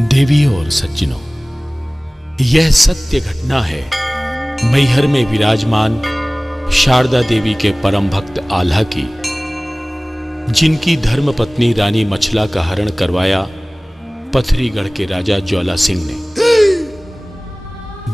देवी और सज्जनों, यह सत्य घटना है। मैहर में विराजमान शारदा देवी के परम भक्त आल्हा की, जिनकी धर्मपत्नी रानी मछला का हरण करवाया पथरीगढ़ के राजा ज्वाला सिंह ने।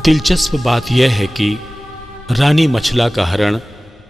दिलचस्प बात यह है कि रानी मछला का हरण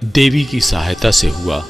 देवी की सहायता से हुआ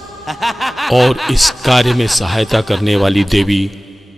और इस कार्य में सहायता करने वाली देवी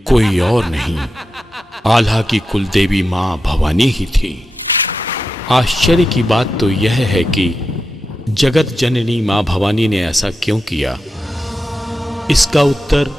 कोई और नहीं। आल्हा की कुल देवी माँ भवानी ही थी। आश्चर्य की बात तो यह है कि जगत जननी माँ भवानी ने ऐसा क्यों किया? इसका उत्तर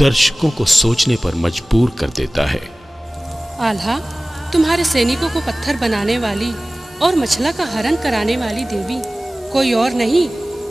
दर्शकों को सोचने पर मजबूर कर देता है। आल्हा तुम्हारे सैनिकों को पत्थर बनाने वाली और मछला का हरण कराने वाली देवी कोई और नहीं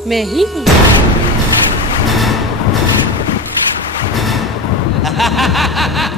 मैं ही हूँ।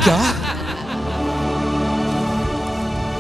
क्या?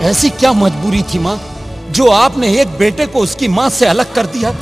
ऐसी क्या मजबूरी थी माँ, जो आपने एक बेटे को उसकी माँ से अलग कर दिया?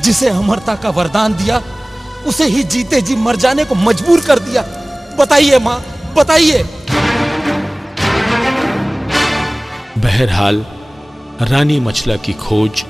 जिसे अमरता का वरदान दिया, उसे ही जीते जी मर जाने को मजबूर कर दिया। बताइए माँ, बताइए। बहरहाल, रानी मछला की खोज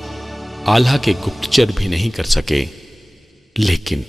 आल्हा के गुप्तचर भी नहीं कर सके। लेकिन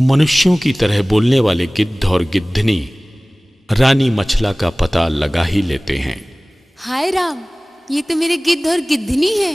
मनुष्यों की तरह बोलने वाले गिद्ध और गिद्धनी रानी मछला का पता लगा ही लेते हैं। हाय राम ये तो मेरे गिद्ध और गिद्धनी है।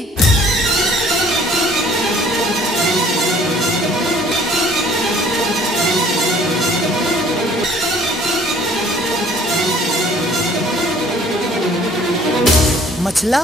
मछला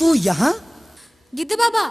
तू यहाँ? गिद्ध बाबा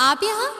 आप यहाँ?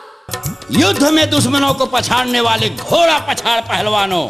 युद्ध में दुश्मनों को पछाड़ने वाले घोड़ा पछाड़ पहलवानों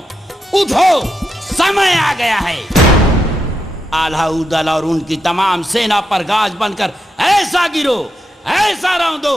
उठो! समय आ गया है। आल्हा उदल और उनकी तमाम सेना पर गाज बनकर ऐसा गिरो ऐसा रौंदो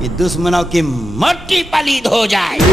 कि दुश्मनों की मट्टी पलीद हो जाए।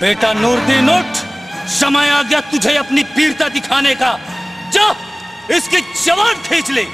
बेटा नूरदीन उठ। समय आ गया तुझे अपनी वीरता दिखाने का। जा इसकी जवान खींच ले।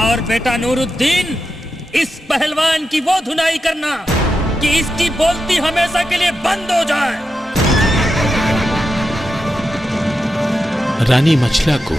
और बेटा नूरुद्दीन इस पहलवान की वो धुनाई करना। कि इसकी बोलती हमेशा के लिए बंद हो जाए। रानी मछला को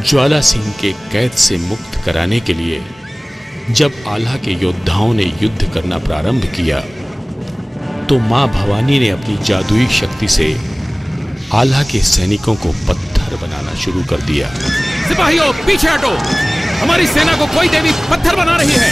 ज्वाला सिंह के कैद से मुक्त कराने के लिए जब आल्हा के योद्धाओं ने युद्ध करना प्रारंभ किया तो माँ भवानी ने अपनी जादुई शक्ति से आल्हा के सैनिकों को पत्थर बनाना शुरू कर दिया। सिपाहियों पीछे हटो। हमारी सेना को कोई देवी पत्थर बना रही है।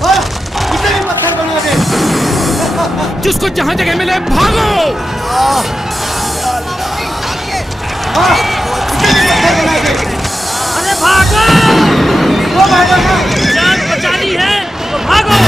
इसे भी पत्थर बना दे जिसको जहाँ जगह मिले भागो! अरे भागो! वो भागो ना जान बचानी है तो भागो!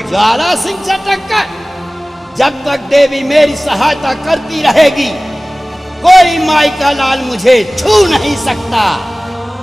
ज्वाला सिंह से टक्कर। जब तक देवी मेरी सहायता करती रहेगी, कोई माई का लाल मुझे छू नहीं सकता।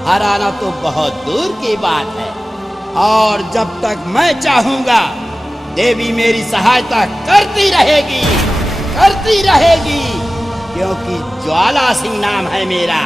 हराना तो बहुत दूर की बात है। और जब तक मैं चाहूँगा, देवी मेरी सहायता करती रहेगी करती रहेगी, क्योंकि ज्वाला सिंह नाम है मेरा,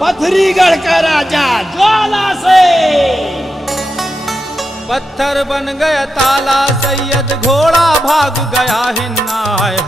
पथरीगढ़ का राजा ज्वाला सिंह पत्थर बन गया ताला, सैयद घोड़ा भाग गया हिन्ना।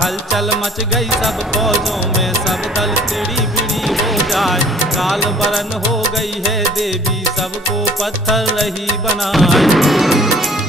हलचल मच गई सब फौजों में, सब दल तिड़ी बिड़ी हो जाए। काल बरन हो गई है देवी, सबको पत्थर रही बनाए।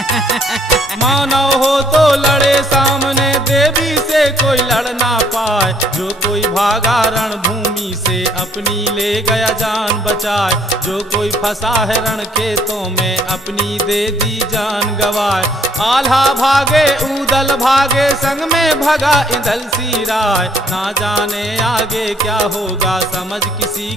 मानव हो तो लड़े सामने, देवी से कोई लड़ ना पाए। जो कोई भागा रण भूमि से, अपनी ले गया जान बचाए। जो कोई फंसा है रण खेतों में, अपनी दे दी जान गवाए। आल्हा भागे, ऊदल भागे, संग में भगा इंदल सी राय ना जाने आगे क्या होगा, समझ किसी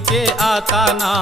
के आता ना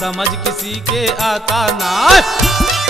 समझ किसी के आता ना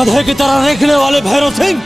गधे की तरह रेखने वाले भैरव सिंह,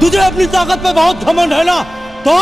तुझे अपनी ताकत पे बहुत घमंड है ना? तो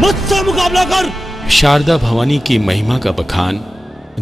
मुझसे मुकाबला कर। शारदा भवानी की महिमा का बखान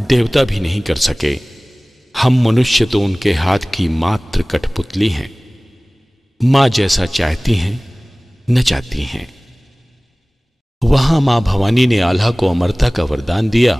देवता भी नहीं कर सके। हम मनुष्य तो उनके हाथ की मात्र कठपुतली हैं। माँ जैसा चाहती हैं, न चाहती हैं। वहाँ माँ भवानी ने आल्हा को अमरता का वरदान दिया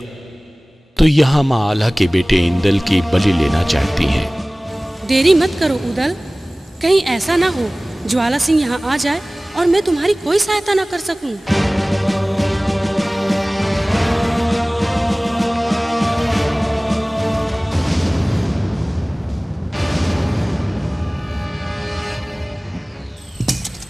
तो यहाँ माँ आल्हा के बेटे इंदल की बलि लेना चाहती हैं। देरी मत करो, उदल कहीं ऐसा ना हो, ज्वाला सिंह यहाँ आ जाए और मैं तुम्हारी कोई सहायता ना कर सकूँ।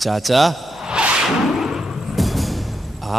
चाचा,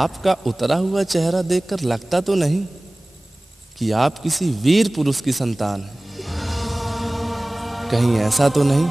आपका उतरा हुआ चेहरा देखकर लगता तो नहीं कि आप किसी वीर पुरुष की संतान हैं कहीं ऐसा तो नहीं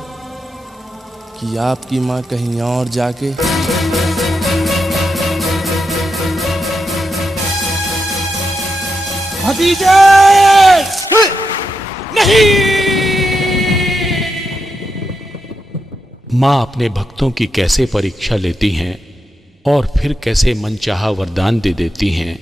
कि आपकी माँ कहीं और जाके भतीजे! नहीं! माँ अपने भक्तों की कैसे परीक्षा लेती हैं और फिर कैसे मनचाहा वरदान दे देती हैं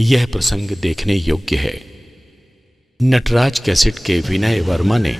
यह प्रसंग देखने योग्य है। नटराज कैसेट के विनय वर्मा ने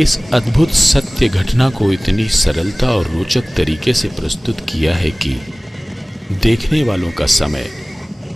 इस अद्भुत सत्य घटना को इतनी सरलता और रोचक तरीके से प्रस्तुत किया है कि देखने वालों का समय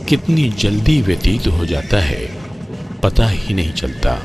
कितनी जल्दी व्यतीत हो जाता है, पता ही नहीं चलता।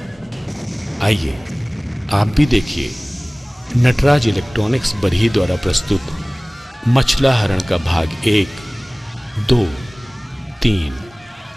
आइए, आप भी देखिए। नटराज इलेक्ट्रॉनिक्स बरही द्वारा प्रस्तुत मछला हरण का भाग एक, दो, तीन,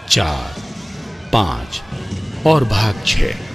चार, पाँच और भाग छह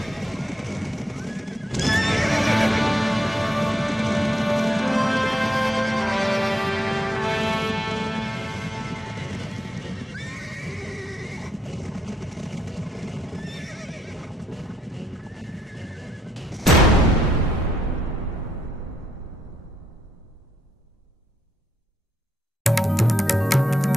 Yeah.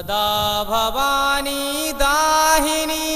सदा भवानी दाहिनी।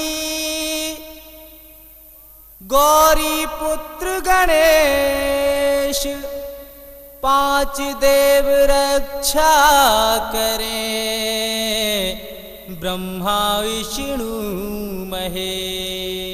गौरी पुत्र गणेश पांच देव रक्षा करें। ब्रह्मा विष्णु महेश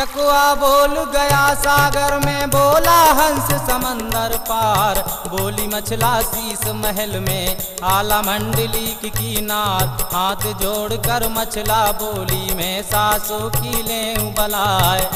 चकुआ बोल गया सागर में, बोला हंस समंदर पार। बोली मछला शीस महल में, आला मंडली की किनार। हाथ जोड़कर मछला बोली, में सासों की ले बलाए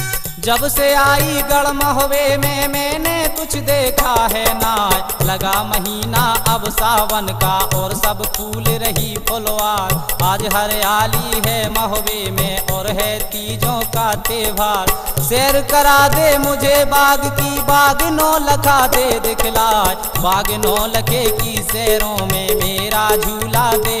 जब से आई गढ़ महोबे में, मैंने कुछ देखा है ना। लगा महीना अब सावन का और सब फूल रही फुलवार। आज हरियाली है महोबे में और है तीजों का त्योहार। शेर करा दे मुझे बाग की, बाग नौ लखा दे दिखलाए बाग नौ लखे की शेरों में मेरा झूला दे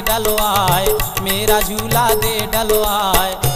डलवाए, मेरा झूला दे डलवाए।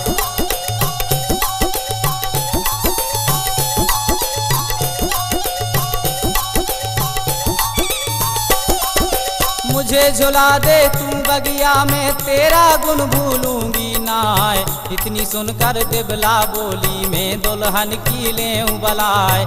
झुला दे तू बगिया में, तेरा गुण भूलूँगी नाय। इतनी सुनकर दिबला बोली मैं, दुल्हन की ले बलाए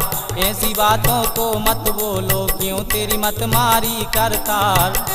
ऐसी बातों को मत बोलो, क्यों तेरी मत मारी करतार?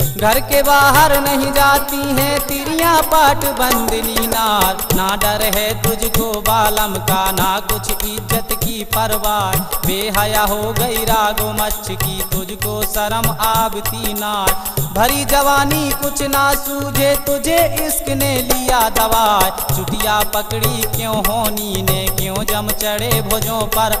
घर के बाहर नहीं जाती हैं तिरियाँ पाट बंदनी नार ना डर है तुझको बालम का, ना कुछ इज़्ज़त की परवाह। बेहया हो गई रागो मच्छ की, तुझको शर्म आबती नार भरी जवानी कुछ ना सूझे, तुझे इश्क ने लिया दवाए चुटिया पकड़ी क्यों होनी ने क्यों जम चढ़े भुजों पर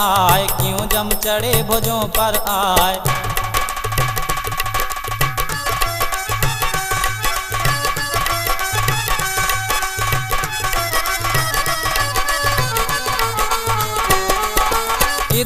आए, क्यों जम चढ़े भुजों पर आए?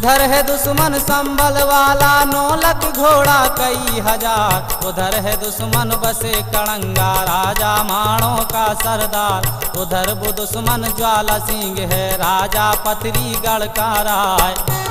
इधर है दुश्मन संबल वाला नौलक घोड़ा कई हज़ार। उधर है दुश्मन बसे कड़ंगा, राजा माणों का सरदार। उधर वो दुश्मन ज्वाला सिंह है, राजा पथरी गढ़ का राय।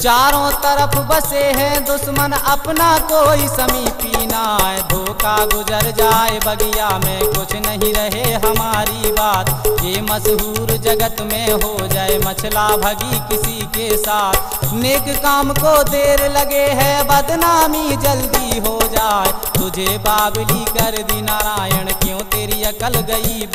चारों तरफ़ बसे हैं दुश्मन, अपना कोई समीपी ना है। धोखा गुजर जाए बगिया में, कुछ नहीं रहे हमारी बात। ये मशहूर जगत में हो जाए मछला भगी किसी के साथ। नेक काम को देर लगे है, बदनामी जल्दी हो जाए। तुझे बाबली कर दी नारायण, क्यों तेरी अकल गई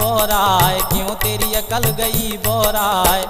बोराए क्यों तेरी अकल गई बोराए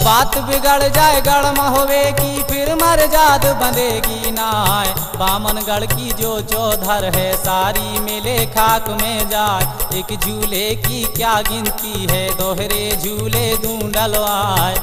बात बिगड़ जाए गड़म होवेगी, फिर मर जाद बंधेगी नाय। बामन गढ़ की जो चौधर है, सारी मिले खाक में जाए एक झूले की क्या गिनती है, दोहरे झूले ढूंढलवाए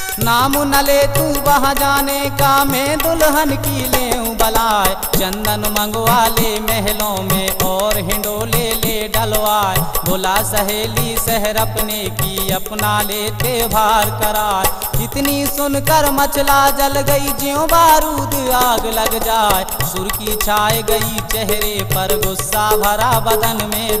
नाम न ले तू वहाँ जाने का, मैं दुल्हन की ले बलाए चंदन मंगवा ले महलों में और हिंडोले ले डलवाए। बोला सहेली, शहर अपने की अपना लेते भार कराए। इतनी सुनकर मचला जल गई, ज्यो बारूद आग लग जाए। सुर्खी छाए गई, चेहरे पर गुस्सा भरा बदन में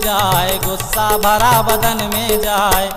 जाए। गुस्सा भरा बदन में जाए।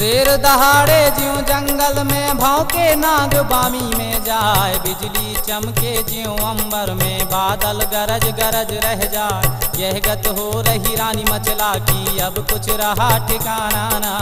शेर दहाड़े ज्यो जंगल में, भौके नाग बामी में जाए। बिजली चमके ज्यो अंबर में, बादल गरज गरज रह जाए। यह गत हो रही रानी मचला की, अब कुछ रहा ठिकाना ना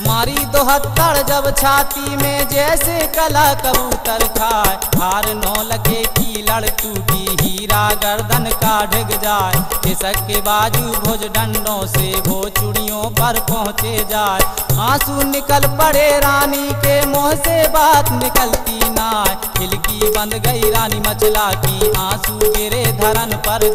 मारी दोहत्तर जब छाती में जैसे कला कबूतर खाए। हार नौ लगे की लड़ टूटी हीरा गर्दन का ढिग जाए। खिसक के बाजू भुज डंडों से वो चुड़ियों पर पहुँचे जाए। आँसू निकल पड़े रानी के मुँह से, बात निकलती नाय खिलकी बंद गई रानी मचला की, आँसू गिरे धरन पर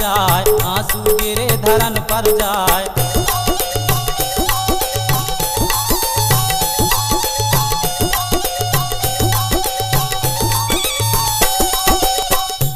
जाए। आँसू गिरे धरन पर जाए।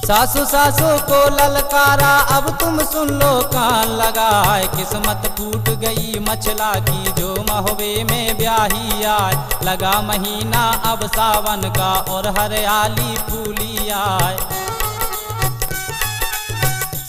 सासू सासू को ललकारा, अब तुम सुन लो कान लगाए। किस्मत फूट गई मछला की, जो महुए में ब्याही आए। लगा महीना, अब सावन का और हरियाली फूली आए।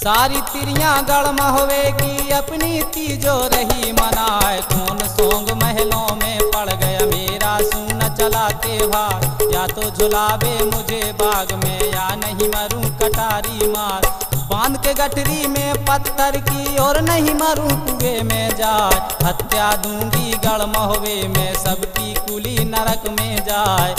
सारी तिरिया गड़ महुए की, अपनी तीजो रही मनाए। खून सोंग महलों में पड़ गया, मेरा सुन चला त्योहार या तो झुलावे मुझे बाग में, या नहीं मरूं कटारी मार। बाँध के गठरी में, पत्थर की और नहीं मरूं कुए में जाए हत्या दूँगी गढ़ महवे में, सबकी कुली नरक में जाए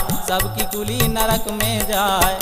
सबकी कुली नरक में जाए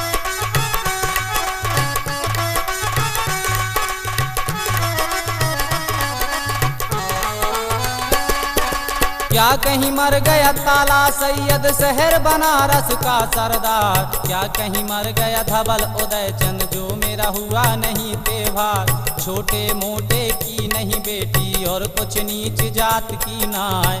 क्या कहीं मर गया ताला सैयद शहर बनारस का सरदार? क्या कहीं मर गया धबल उदय चंद जो मेरा हुआ नहीं त्योहार? छोटे मोटे की नहीं बेटी और कुछ नीच जात की नाय।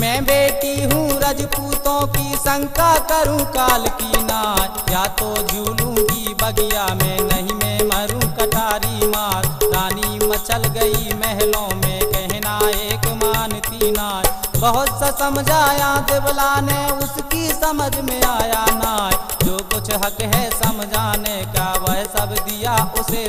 मैं बेटी हूँ, रजपूतों की शंका करूँ, काल की नाच या तो झूलूँगी, बगिया में, नहीं मैं मरूं, कटारी मार। रानी मचल गई महलों में, कहना एक मानती नाच बहुत सा समझाया देवला ने, उसकी समझ में आया नाय जो कुछ हक है समझाने का, वह सब दिया उसे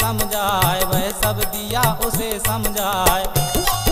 समझाए, वह सब दिया उसे समझाए।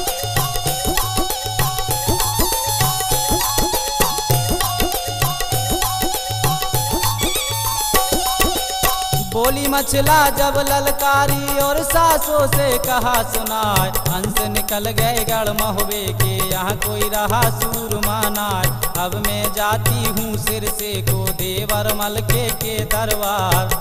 बोली मछला जब ललकारी और सासों से कहा सुनाए। हंस निकल गए गढ़ महुबे के, यहाँ कोई रहा सूर मानाए। अब मैं जाती हूँ सिर से को देवर मलके के दरबार।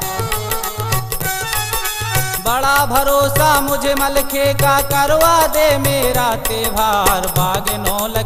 बड़ा भरोसा मुझे मलके का करवा दे मेरा त्योहार। बाग नौ लखे की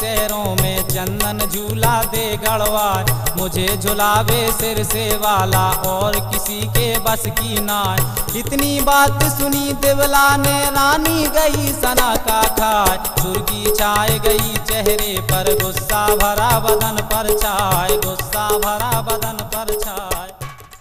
शहरों में चंदन झूला दे गढ़वार मुझे झुलावे सिर से वाला और किसी के बस की नाय इतनी बात सुनी देवला ने रानी गई सना का खाए सुर्गी छाए गई चेहरे पर, गुस्सा भरा बदन पर छाए, गुस्सा भरा बदन पर छाए।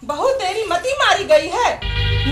बहू, तेरी मती मारी गई है।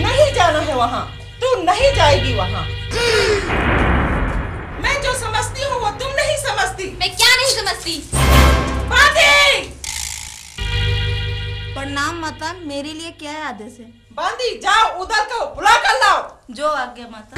नहीं जाना है वहाँ। तू नहीं जाएगी वहाँ। मैं जो समझती हूँ वो तुम नहीं समझती। मैं क्या नहीं समझती? बांधी प्रणाम माता मेरे लिए क्या है आदेश? है बांधी जाओ उधर को बुला कर लाओ। जो आज्ञा माता।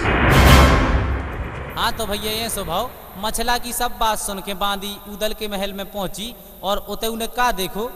हाँ तो भैया ये स्वभाव मछला की सब बात सुन के बांदी उदल के महल में पहुँची और उते उन्हें का देखो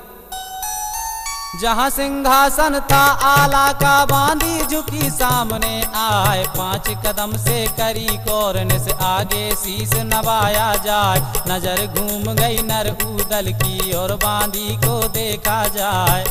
जहाँ सिंहासन था, आला का बांधी झुकी सामने आए। पाँच कदम से करी कोरन से आगे शीश नवाया जाए। नज़र घूम गई नर उदल की और बांधी को देखा जाए।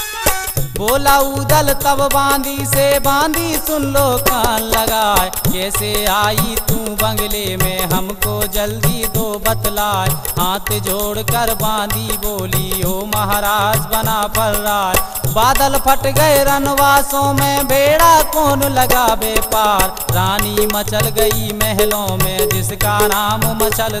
बोला उदल, तब बांदी से बांदी सुन लो, कान लगाए। कैसे आई तू बंगले में, हमको जल्दी दो बतलाए। हाथ जोड़ कर बांदी बोली, ओ महाराज, बना पर राय बादल फट गए रनवासों में, बेड़ा कौन लगा बेपार? रानी मचल गई महलों में, जिसका नाम मचल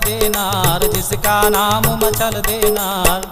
देनार, जिसका नाम मचल देनार।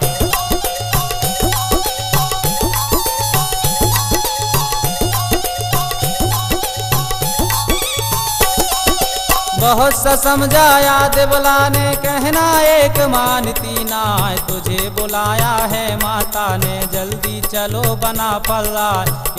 बहुत सा समझाया देवला ने, कहना एक मानती नाय, तुझे बुलाया है माता ने, जल्दी चलो बना पल्ला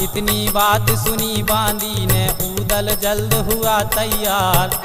इतनी बात सुनी बांदी ने, उदल जल्द हुआ तैयार।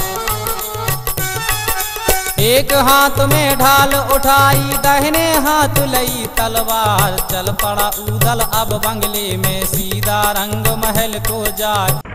एक हाथ में ढाल उठाई, दहने हाथ लई तलवार। चल पड़ा उदल अब बंगले में, सीधा रंग महल को जाए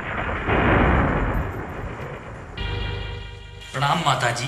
प्रणाम माता जी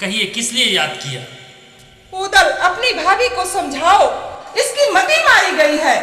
कहिए किस लिए याद किया? उदल अपनी भाभी को समझाओ। इसकी मती मारी गई है।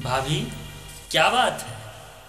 भाभी क्या बात है?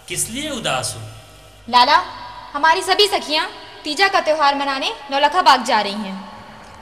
किस लिए उदास हो? लाला हमारी सभी सखियाँ तीजा का त्योहार मनाने नौलखा बाग जा रही हैं।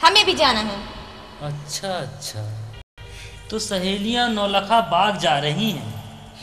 हमें भी जाना है। अच्छा अच्छा। तो सहेलियाँ नौलखा बाग जा रही हैं।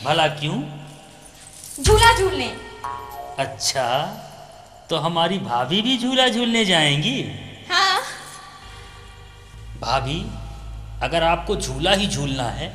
भला क्यों? झूला झूलने। अच्छा तो हमारी भाभी भी झूला झूलने जाएँगी? हाँ। भाभी अगर आपको झूला ही झूलना है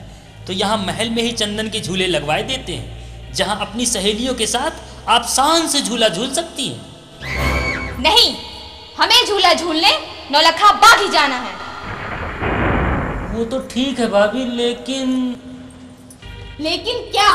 तो यहाँ महल में ही चंदन के झूले लगवाए देते हैं जहाँ अपनी सहेलियों के साथ आप शान से झूला झूल सकती हैं। नहीं हमें झूला झूलने नौलखा बाग ही जाना है। वो तो ठीक है भाभी लेकिन लेकिन क्या?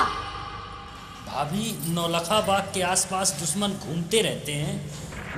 भाभी नौलखा बाग के आसपास दुश्मन घूमते रहते हैं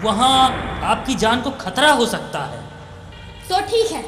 वहाँ आपकी जान को खतरा हो सकता है। तो ठीक है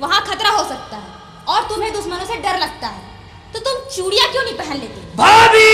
वहाँ खतरा हो सकता है और तुम्हें दुश्मनों से डर लगता है तो तुम चूड़िया क्यों नहीं पहन लेती? भाभी!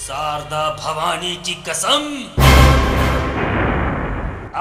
शारदा भवानी की कसम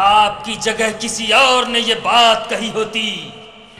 आपकी जगह किसी और ने ये बात कही होती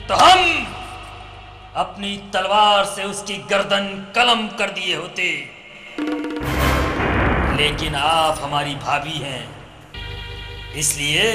तो हम अपनी तलवार से उसकी गर्दन कलम कर दिए होते। लेकिन आप हमारी भाभी हैं। इसलिए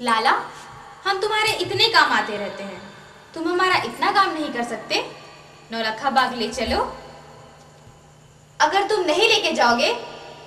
लाला, हम तुम्हारे इतने काम आते रहते हैं। तुम हमारा इतना काम नहीं कर सकते। नौलखा बाग ले चलो। अगर तुम नहीं लेके जाओगे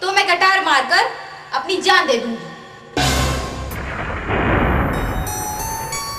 तो मैं कटार मारकर अपनी जान दे दूँगी।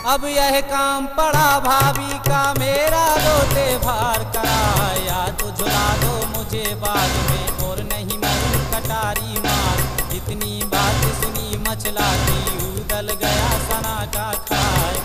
अब यह काम पड़ा भाभी का, मेरा रोते भार कराया तो झुला दो मुझे बाद में, और नहीं मरूं कटारी मार। इतनी बात सुनी मचला की उदल गया सना का खाए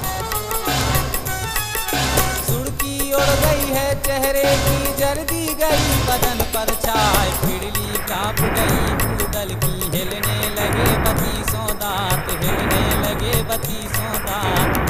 सुड़की उड़ गई है चेहरे की जर्दी गई बदन पर छाए फिरली काँप गई, उदल की हिलने लगे बत्तीसों दांत, हिलने लगे बत्तीसों दांत।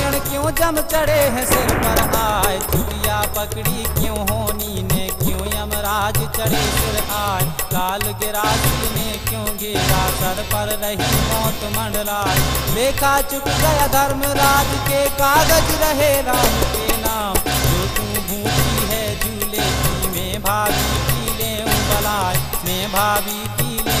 जम चढ़े हैं सिर पर आए। चुड़िया पकड़ी क्यों होनी ने क्यों यमराज चढ़े सिर आए। काल गिरासी ने क्यों गिरा सर पर रही मौत मंडलाए लेखा चुक गया धर्मराज के कागज़ रहे राम के नाम। जो तू भूखी है, झूले की मैं भाभी की ले बलाए। मैं भाभी की ले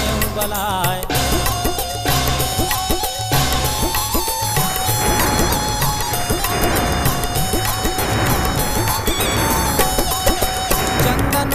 बलाए।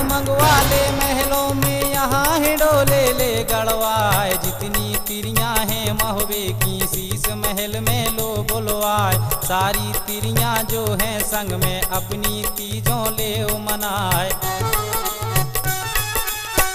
मंगवा ले महलों में यहाँ है डोले ले गड़वाए जितनी तिरियाँ हैं महवे की शीस महल में लो बुलवाए। सारी तिरियाँ जो हैं संग में अपनी तीजों ले मनाए।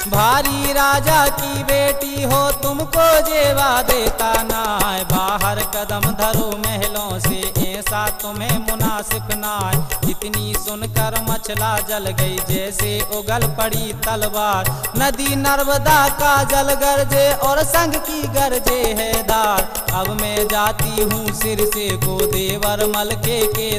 भारी राजा की बेटी हो, तुमको जेवा देता नाय। बाहर कदम धरो महलों से, ऐसा तुम्हें मुनासिब नाय। इतनी सुनकर मछला जल गई, जैसे उगल पड़ी तलवार। नदी नर्मदा का जल गरजे और संग की गरजे है दार। अब मैं जाती हूँ सिर से को, देवर मलके के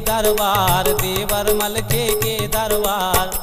दरबार, देवर मलके के दरबार।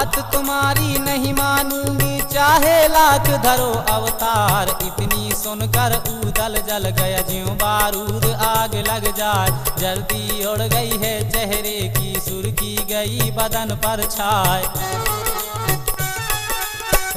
बात तुम्हारी नहीं मानूँगी। चाहे लाख धरो अवतार, इतनी सुनकर उदल जल गया ज्यों बारूद। आग लग जाए, जल्दी उड़ गई है चेहरे की, सुर की गई बदन पर छाए।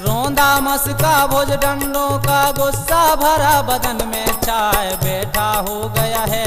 रोंदा मस्का भोज डंडों का गुस्सा भरा बदन में छाए बैठा हो गया है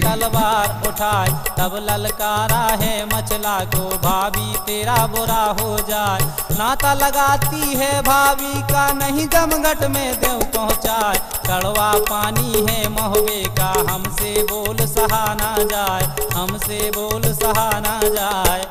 तलवार उठाए तब ललकारा है मचला को भाभी तेरा बुरा हो जाए। नाता लगाती है भाभी का नहीं जमघट में देव पहुँचाए। कड़वा पानी है महुए का हमसे बोल सहा ना जाए हमसे बोल सहा ना जाए।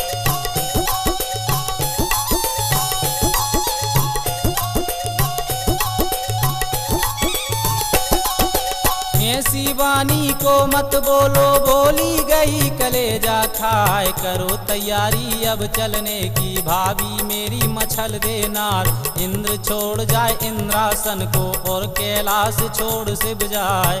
ऐसी वानी को मत बोलो, बोली गई कलेजा खाए करो तैयारी। अब चलने की भाभी मेरी मछल देनार इंद्र छोड़ जाए इंद्रासन को और कैलाश छोड़ शिव जाए।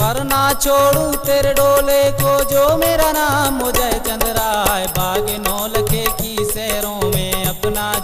पर ना छोड़ू तेरे डोले को, जो मेरा नाम मुझे चंद्राय बाग अपना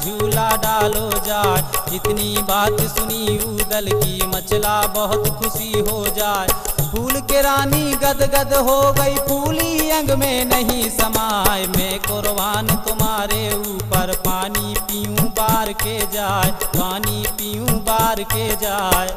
झूला डालो जाए। इतनी बात सुनी उदल की, मचला बहुत खुशी हो जाए। फूल के रानी गद गद हो गई, फूली अंग में नहीं समाए। मैं कुर्बान तुम्हारे ऊपर, पानी पीऊं बार के जाए, पानी पीऊं बार के जाए।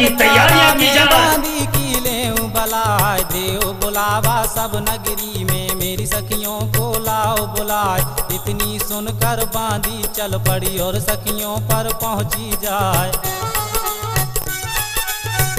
की तैयारियाँ की। बांधी की ले बुलाए देव बुलावा सब नगरी में। मेरी सखियों को लाओ बुलाए। इतनी सुनकर बांधी चल पड़ी और सखियों पर पहुँची जाए।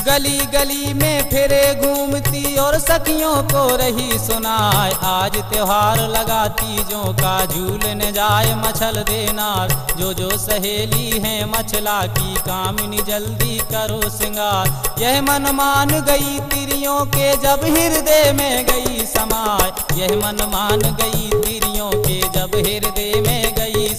गली गली में फिरे घूमती और सखियों को रही सुनाए। आज त्योहार लगा तीजों का झूलने जाए मछल देनार। जो जो सहेली है मछला की कामिनी जल्दी करो सिंगार। यह मन मान गई तिरियों के, जब हृदय में गई समाय यह मन मान गई तिरियों के, जब हृदय में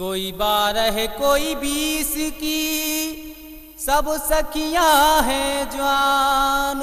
कोई बारह, कोई बीस की। सब सखियाँ हैं जवान,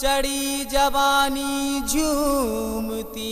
चढ़ी जवानी झूमती,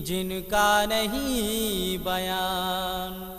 जिनका नहीं बयान।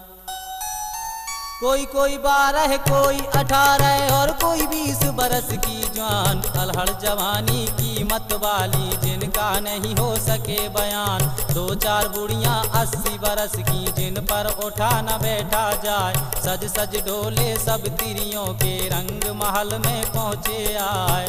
कोई कोई बारह, कोई अठारह, और कोई बीस बरस की जान। अलहड़ जवानी की मत वाली, जिनका नहीं हो सके बयान। दो चार बुढ़िया अस्सी बरस की, जिन पर उठा न बैठा जाए। सज सज डोले सब तिरियों के रंग महल में पहुँचे आए।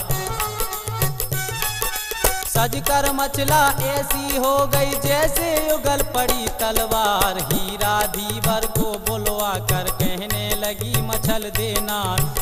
सज कर मचला, ऐसी हो गई जैसे उगल पड़ी तलवार। हीरा धीवर को बुलवा कर कहने लगी, मछल देना।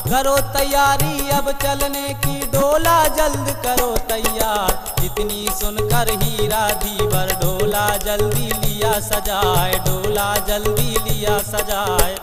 करो तैयारी, अब चलने की डोला, जल्द करो तैयार। इतनी सुनकर हीरा धीवर, डोला जल्दी लिया सजाए, डोला जल्दी लिया सजाए।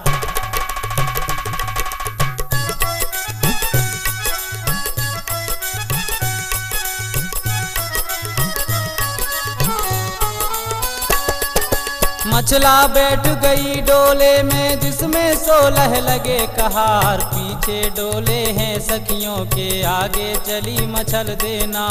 मछला बैठ गई डोले में, जिसमें सोलह लगे कहार। पीछे डोले हैं सखियों के आगे, चली मछल देना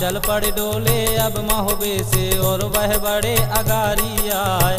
चल पड़ डोले, अब महोबे से और वह बड़े अगारी आए।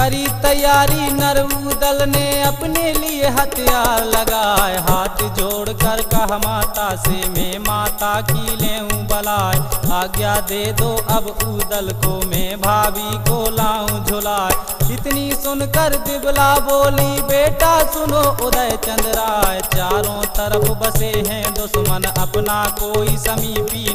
करी तैयारी नरउदल ने अपने लिए हथियार लगाए। हाथ जोड़ कर कहा, माता से मैं माता की ले बलाए। आज्ञा दे दो, अब उदल को मैं भाभी को लाऊं झुलाए। इतनी सुनकर दिबला बोली, बेटा सुनो उदय चंद्राय चारों तरफ़ बसे हैं दुश्मन, अपना कोई समीपी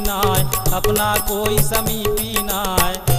नाय। अपना कोई समीपी नाय।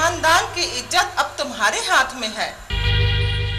खानदान की इज़्ज़त अब तुम्हारे हाथ में है।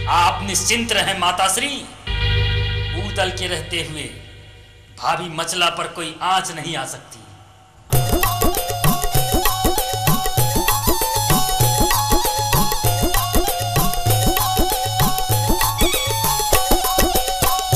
आप निश्चिंत रहें, माताश्री। भूतल के रहते हुए भाभी मचला पर कोई आँच नहीं आ सकती।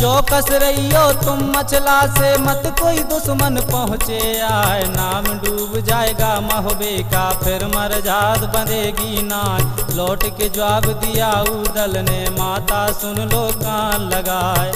चौकस रहियो तुम मछला से मत कोई दुश्मन पहुँचे आए। नाम डूब जाएगा महबे का, फिर मर जात बनेगी ना लौट के जवाब दिया उदल ने, माता सुन लो कान लगाए।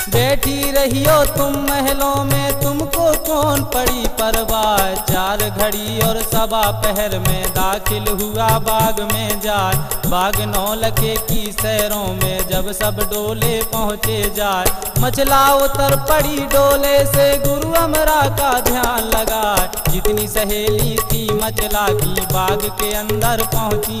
बैठी रहियो तुम महलों में, तुमको कौन पड़ी परवाह? चार घड़ी और सवा पहर में, दाखिल हुआ बाग में जाए बाग नौ लखे की सैरों में, जब सब डोले पहुँचे जाए मचला उतर पड़ी डोले से, गुरु अमरा का ध्यान लगाए जितनी सहेली थी मचला की, बाग के अंदर पहुँची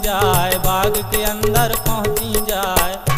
जाए, बाग के अंदर पहुँची जाए।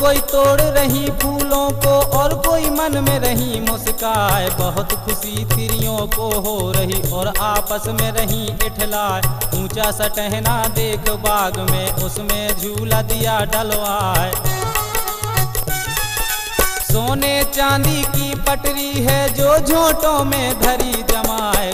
कोई तोड़ रही फूलों को और कोई मन में रही मुस्काए। बहुत खुशी तिरियों को हो रही और आपस में रही इठलाए। ऊँचा सा टहना देख बाग में उसमें झूला दिया डलवाए। सोने चांदी की पटरी है जो झोंटों में धरी जमाए।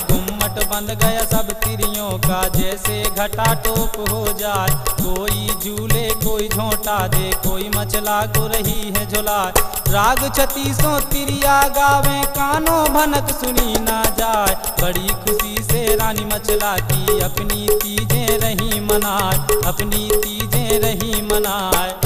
गुम्मट बंद गया सब तिरियों का। जैसे घटा टोप हो जाए, कोई झूले, कोई झोंटा दे, कोई मचला को रही है झुला राग छतीसों तिरिया गावे, कानों भनक सुनी ना जाए। बड़ी खुशी से रानी मचला की, अपनी तीजें रही मनाए, अपनी तीजें रही मनाए।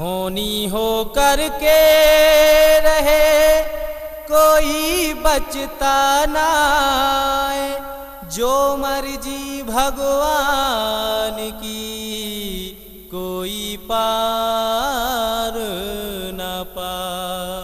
होनी हो करके रहे, कोई बचता नाए जो मर्ज़ी भगवान की, कोई पार न पाए।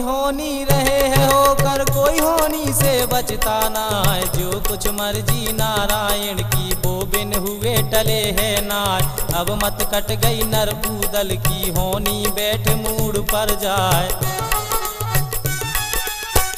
होनी होनी रहे है होकर कोई होनी से बचता ना है। जो कुछ मर्ज़ी नारायण की वो बिन हुए टले है नाय अब मत कट गई नर कूदल की होनी बैठ मूड पर जाए।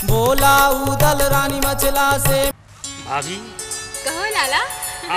बोला उदल रानी मचला से। भाभी कहो लाला।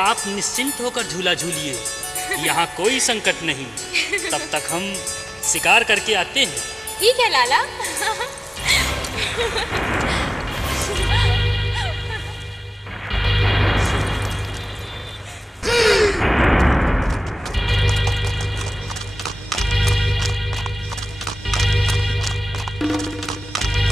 आप निश्चिंत होकर झूला झूलिए। यहाँ कोई संकट नहीं। तब तक हम शिकार करके आते हैं। ठीक है लाला।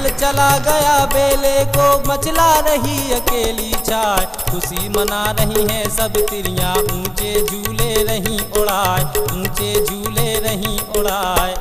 उदल चला गया बेले को, मचला रही अकेली चाय। खुशी मना रही है सब तिरिया ऊँचे झूले रही उड़ाए, ऊँचे झूले रही उड़ाए।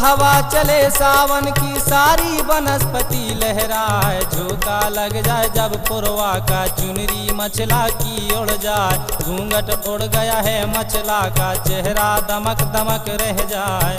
हवा चले सावन की सारी वनस्पति लहराए झोंका लग जाए जब पुरवा का चुनरी मछला की उड़ जाए। घूंघट उड़ गया है, मछला का चेहरा दमक दमक रह जाए।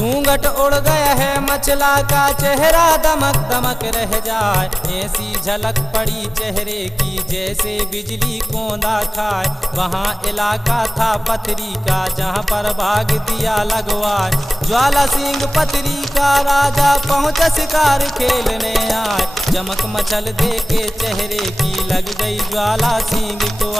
घूंघट उड़ गया है, मचला का चेहरा दमक दमक रह जाए। ऐसी झलक पड़ी चेहरे की, जैसे बिजली कोंदा खाए। वहाँ इलाका था पथरी का, जहाँ पर भाग दिया लगवाए। ज्वाला सिंह पथरी का राजा पहुँच शिकार खेलने आए। चमक मचल दे के चेहरे की, लग गई ज्वाला सिंह को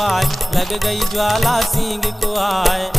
आए। लग गई ज्वाला सिंह को आए।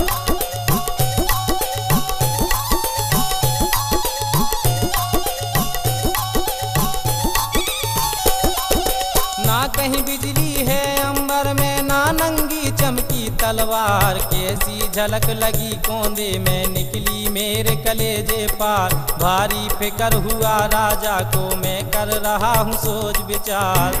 तलवार कैसी झलक लगी कोंदे में निकली मेरे कलेजे पार। भारी फिकर हुआ राजा को मैं कर रहा हूँ सोच विचार।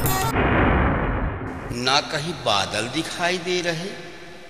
ना कहीं बादल दिखाई दे रहे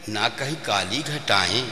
ना कहीं काली घटाएँ।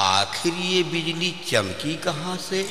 आखिर ये बिजली चमकी कहाँ से?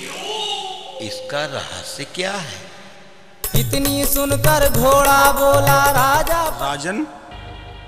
इसका रहस्य क्या है? इतनी सुनकर घोड़ा बोला राजा राजन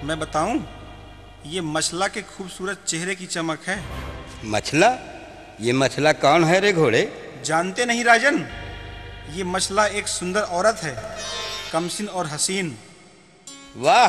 मैं बताऊँ? ये मछला के खूबसूरत चेहरे की चमक है। मछला? ये मछला कौन है रे घोड़े? जानते नहीं राजन? ये मछला एक सुंदर औरत है कमसिन और हसीन। वाह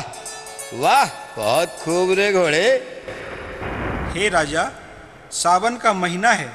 वाह बहुत खूब रे घोड़े। हे राजा सावन का महीना है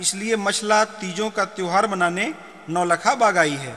इसलिए मछला तीजों का त्योहार मनाने नौलखा बाग आई है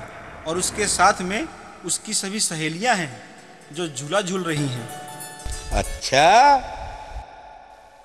और उसके साथ में उसकी सभी सहेलियाँ हैं जो झूला झूल रही हैं। अच्छा।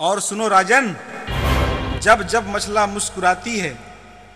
और सुनो राजन जब जब मछला मुस्कुराती है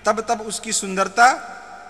तब तब उसकी सुंदरता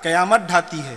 कयामत ढाती है।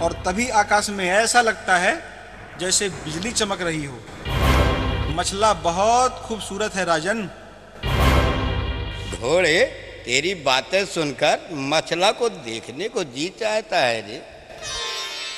और तभी आकाश में ऐसा लगता है जैसे बिजली चमक रही हो। मछला बहुत खूबसूरत है राजन। घोड़े तेरी बातें सुनकर मछला को देखने को जी चाहता है रे।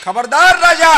खबरदार राजा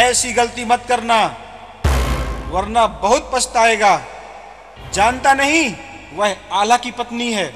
ऐसी गलती मत करना। वरना बहुत पछताएगा। जानता नहीं वह आला की पत्नी है।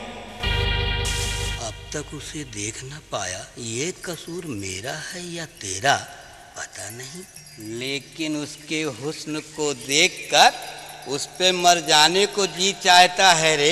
अब तक उसे देख ना पाया ये कसूर मेरा है या तेरा पता नहीं। लेकिन उसके हुस्न को देखकर उस पे मर जाने को जी चाहता है रे।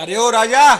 अरे ओ राजा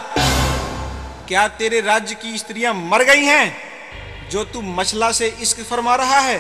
क्या तेरे राज्य की स्त्रियाँ मर गई हैं जो तू मछला से इश्क फरमा रहा है?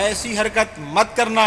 ऐसी हरकत मत करना।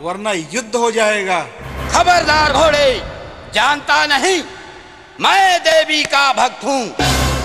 वरना युद्ध हो जाएगा। खबरदार घोड़े जानता नहीं मैं देवी का भक्त हूँ।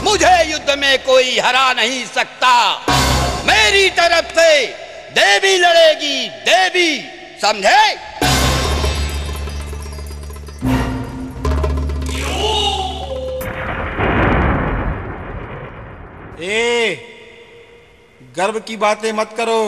मुझे युद्ध में कोई हरा नहीं सकता। मेरी तरफ़ से देवी लड़ेगी देवी समझे? ए गर्व की बातें मत करो।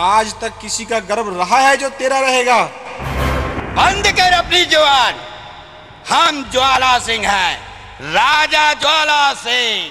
आज तक किसी का गर्व रहा है जो तेरा रहेगा? बंद कर अपनी जवान। हम ज्वाला सिंह हैं। राजा ज्वाला सिंह।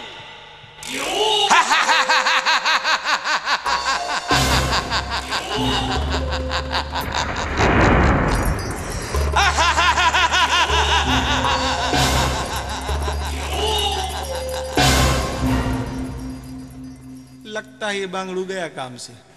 लगता है ये बांगड़ू गया काम से।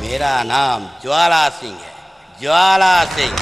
मेरा नाम ज्वाला सिंह है। ज्वाला सिंह।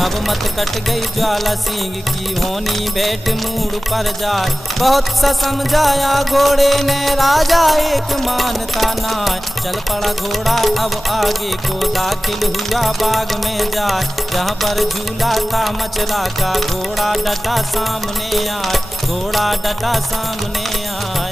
अब मत कट गई ज्वाला सिंह की होनी बैठ मूड पर जाए। बहुत सा समझाया घोड़े ने, राजा एक मानता ना चल पड़ा घोड़ा, अब आगे को दाखिल हुआ बाग में जाए। जहाँ पर झूला था मचला का घोड़ा डटा सामने आए। घोड़ा डटा सामने आए।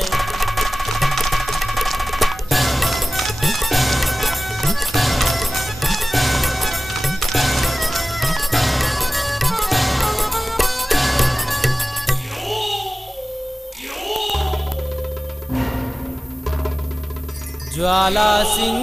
ज्वाला सिंह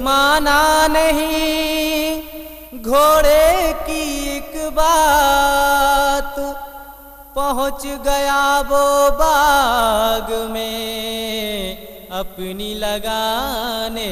माना नहीं, घोड़े की एक बात। पहुँच गया वो बाग में अपनी लगाने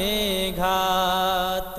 घात।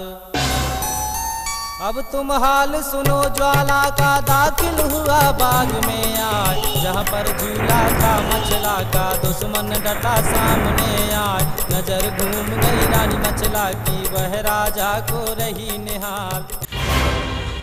अब तुम हाल सुनो ज्वाला का दाखिल हुआ बाग में आए जहाँ पर झूला का मछला का दुश्मन डटा सामने आए नज़र घूम गई रानी मछला की वह राजा को रही निहाल।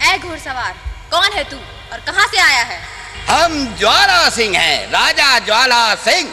ऐ घुड़सवार कौन है तू और कहाँ से आया है? हम ज्वाला सिंह हैं राजा ज्वाला सिंह।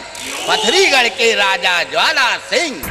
पथरीगढ़ के राजा ज्वाला सिंह।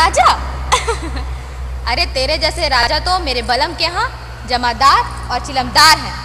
राजा? अरे तेरे जैसे राजा तो मेरे बलम के यहाँ जमादार और चिलमदार हैं।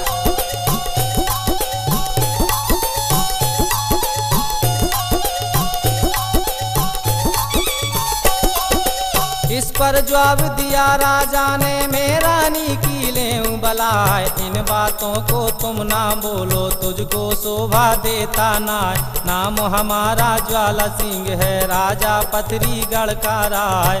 पर जवाब दिया राजा ने, मेरा नी की ले बलाय इन बातों को तुम ना बोलो, तुझको शोभा देता ना नाम हमारा ज्वाला सिंह है, राजा पथरी गढ़ का राय।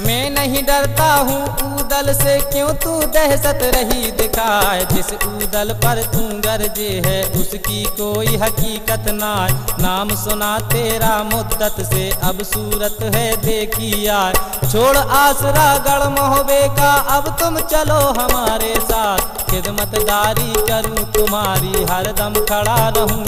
मैं नहीं डरता हूँ ऊदल से क्यों तू दहशत रही दिखाए? जिस ऊदल पर तू गरजे है, उसकी कोई हकीकत ना नाम सुना तेरा मुद्दत से, अब सूरत है देखी यार छोड़ आसरा गढ़ मोहबे का, अब तुम चलो हमारे साथ। खिदमतदारी करूँ तुम्हारी, हर दम खड़ा रहूँ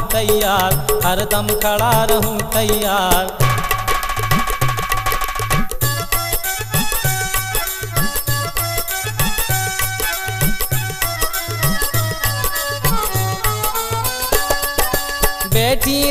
तैयार। हर दम खड़ा रहूँ तैयार।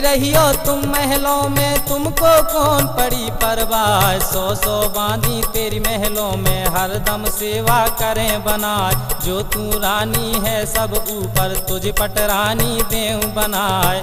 रहियो तुम महलों में, तुमको कौन पड़ी परवाह? सो सो बांधी तेरी महलों में हरदम सेवा करें बनाए। जो तू रानी है, सब ऊपर तुझ पटरानी, देव बनाए।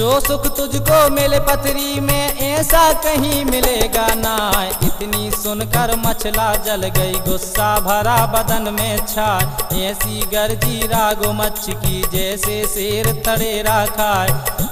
जो सुख तुझको मिले पथरी में, ऐसा कहीं मिलेगा ना इतनी सुनकर मछला जल गई गुस्सा भरा बदन में छाए ऐसी गर्जी रागो मच्छ की जैसे शेर तड़ेरा खाए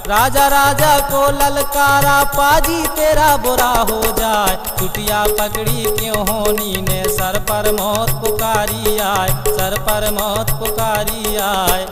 राजा राजा को ललकारा, पाजी तेरा बुरा हो जाए चुटिया पकड़ी क्यों होनी ने, सर पर मौत पुकारी आए सर पर मौत पुकारी आए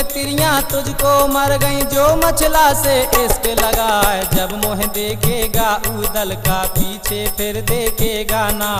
में तिरिया तुझको मर गई, जो मछला से इश्क लगाए। जब मुँह देखेगा, उदल का पीछे फिर देखेगा ना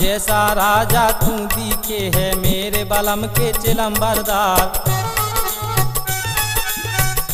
जैसा राजा तू दिखे है, मेरे बलम के चिलम्बरदार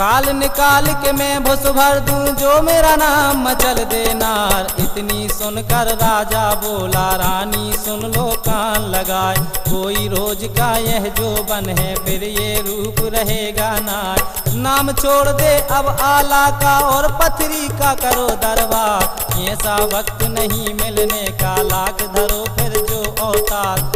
खाल निकाल के मैं भुस भर दूँ, जो मेरा नाम मचल देनार। इतनी सुनकर राजा बोला, रानी, सुन लो, कान लगाए। कोई रोज का यह जो बन है, फिर ये रूप रहेगा नार। नाम छोड़ दे, अब आला का और पथरी का करो दरबार। ऐसा वक्त नहीं मिलने का, लाख धरो फिर जो अवतार,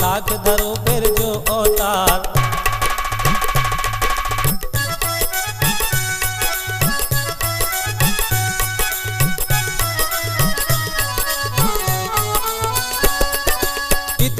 लाख धरो फिर जो अवतार।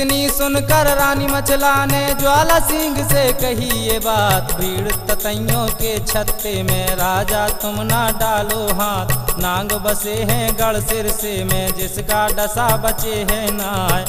इतनी सुनकर रानी मचला ने ज्वाला सिंह से कही ये बात। भीड़ ततैयों के छत्ते में राजा तुम ना डालो हाथ। नांग बसे हैं गढ़ सिर से में, जिसका डसा बचे है नाय।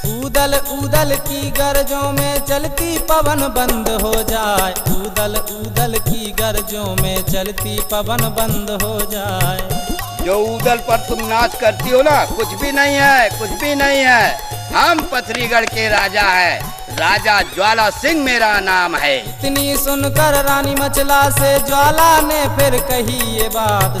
उदल उदल की गरजों में चलती पवन बंद हो जाए। उदल उदल की गरजों में चलती पवन बंद हो जाए। जो उदल पर तुम नाच करती हो ना कुछ भी नहीं है कुछ भी नहीं है। हम पथरीगढ़ के राजा है। राजा ज्वाला सिंह मेरा नाम है। इतनी सुनकर रानी मचला से ज्वाला ने फिर कही ये बात।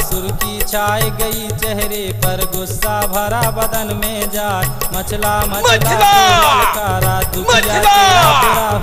सुर्खी छाए गई चेहरे पर गुस्सा भरा बदन में जाए। मचला मचला मचला! तो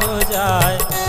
हो जाए।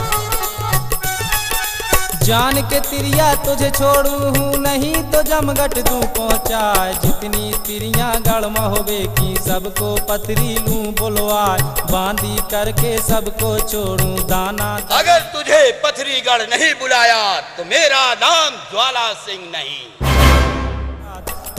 जान के तिरिया तुझे छोड़ू हूँ नहीं तो जमगट तू पहुँचा। जितनी तिरिया गड़म होवे की सबको पथरी लू बुलवाए बांधी करके सबको छोड़ू दाना। अगर तुझे पथरीगढ़ नहीं बुलाया तो मेरा नाम ज्वाला सिंह नहीं।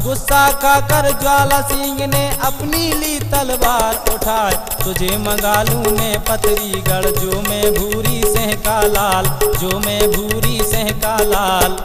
गुस्सा खाकर ज्वाला सिंह ने अपनी ली तलवार उठाए तुझे मंगा लूँ मैं पथरीगढ़ जो मैं भूरी सेह का लाल जो मैं भूरी सेह का लाल।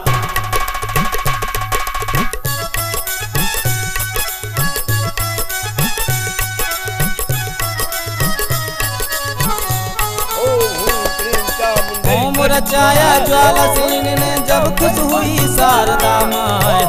रचाया ज्वाला सिंह ने जब खुश हुई शारदा माए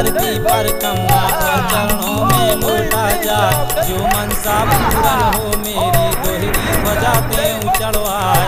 करती पर कमला कर चरणों में लौटा जाए जो मनसा पूरन हो मेरी दोहरी ध्वजा ते चढ़वाए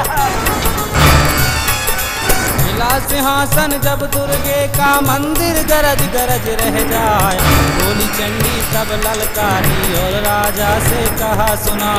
मिला सिंहासन जब दुर्गे का मंदिर गरज गरज रह जाए। बोली चंडी तब ललकारी और राजा से कहा सुना।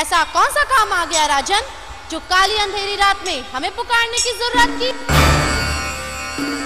ऐसा कौन सा काम आ गया राजन? जो काली अंधेरी रात में हमें पुकारने की ज़रूरत की।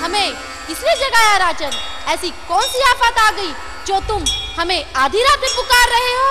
हमें किसने जगाया राजन? ऐसी कौन सी आफत आ गई जो तुम हमें आधी रात में पुकार रहे हो?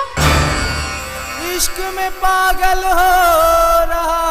इश्क में पागल हो रहा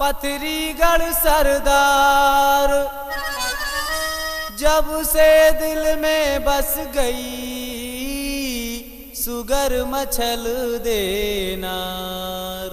पथरीगढ़ सरदार। जब से दिल में बस गई सुगर मछल देनार।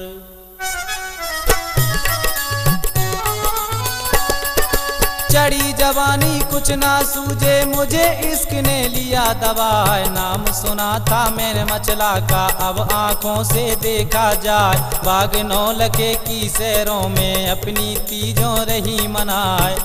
चढ़ी जवानी कुछ ना सूझे, मुझे इश्क ने लिया दबाए नाम सुना था मैंने मचला का, अब आँखों से देखा जाए। बाग नौ लगे की शहरों में अपनी तीजों रही मनाए।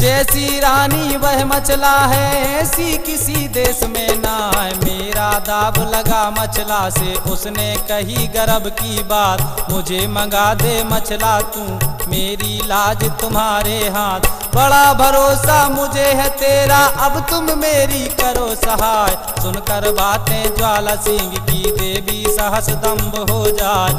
जैसी रानी वह मचला है, ऐसी किसी देश में ना है। मेरा दाब लगा मचला से, उसने कही गर्भ की बात। मुझे मंगा दे मचला तू, मेरी लाज तुम्हारे हाथ। बड़ा भरोसा मुझे है तेरा, अब तुम मेरी करो सहाय। सुनकर बातें ज्वाला सिंह की, देवी सहस दम्ब हो जाए,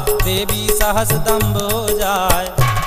देवी सहस दम्ब हो जाए।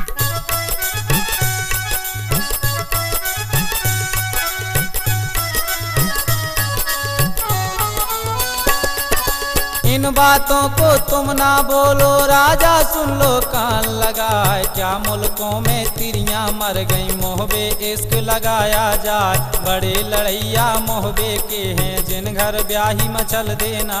बातों को तुम ना बोलो, राजा सुन लो, कान लगाए। क्या मुल्कों में तिरियाँ मर गई, मोहबे इश्क लगाया जाए। बड़े लड़ैया मोहबे के हैं, जिन घर ब्याही मचल देना।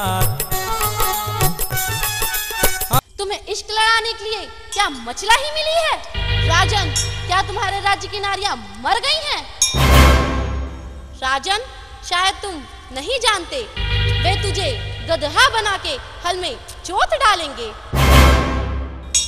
तुम्हें इश्क लड़ाने के लिए क्या मचला ही मिली है? राजन, क्या तुम्हारे राज्य की नारियाँ मर गई हैं? राजन, शायद तुम नहीं जानते। वे तुझे गदहा बना के हल में चोट डालेंगे।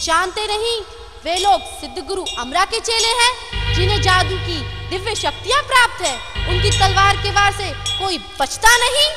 जानते नहीं, वे लोग सिद्ध गुरु अमरा के चेले हैं, जिन्हें जादू की दिव्य शक्तियाँ प्राप्त है। उनकी तलवार के वार से कोई बचता नहीं।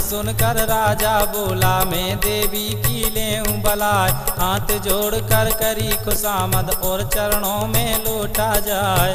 सुनकर राजा बोला, मैं देवी की ले बलाय। हाथ जोड़ कर करी खुशामद और चरणों में लौटा जाए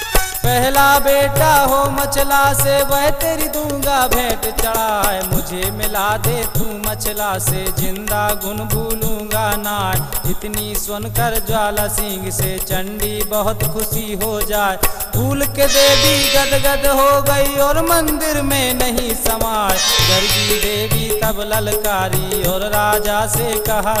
पहला बेटा हो मचला से, वह तेरी दूँगा भेंट चढ़ाए। मुझे मिला दे तू मछला से, ज़िंदा गुन भूलूँगा नाय। इतनी सुनकर ज्वाला सिंह से चंडी बहुत खुशी हो जाए। फूल के देवी गदगद हो गई और मंदिर में नहीं समाए गर्गी देवी तब ललकारी और राजा से कहा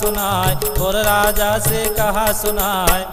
सुनाए और राजा से कहा सुनाए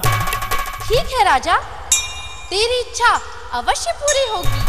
ठीक है राजा तेरी इच्छा अवश्य पूरी होगी।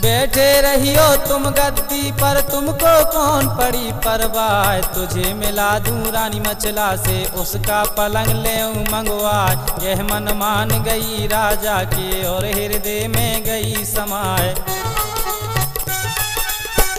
बैठे रहियो तुम गद्दी पर, तुमको कौन पड़ी परवाह? तुझे मिला दूँ रानी मचला से, उसका पलंग ले मंगवा। यह मन मान गई राजा के, और हृदय में गई समाए।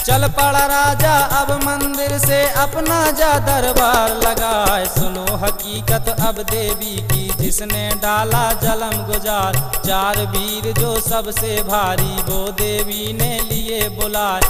चल पड़ा राजा, अब मंदिर से अपना जा दरबार लगाए। सुनो हकीकत, अब देवी की जिसने डाला जलम गुजार। चार वीर जो सबसे भारी, वो देवी ने लिए बुलाए।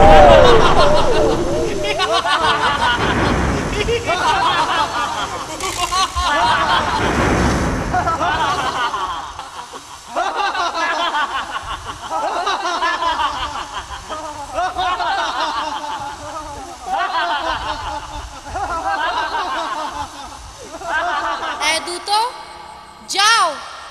Oh!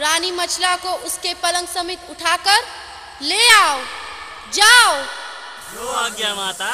रानी मछला को उसके पलंग समेत उठाकर ले आओ जाओ। जो आज्ञा माता।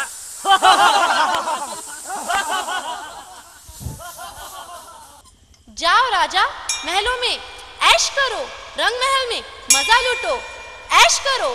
जाओ राजा महलों में ऐश करो रंग महल में मज़ा लूटो ऐश करो।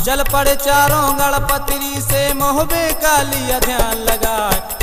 चल पड़े चारों गणपतरी से मोहबे का लिया ध्यान लगा।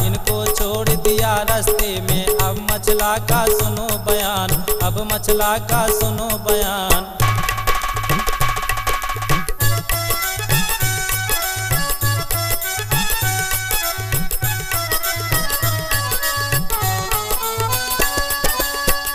इनको छोड़ दिया रास्ते में। अब मछला का सुनो बयान, अब मछला का सुनो बयान।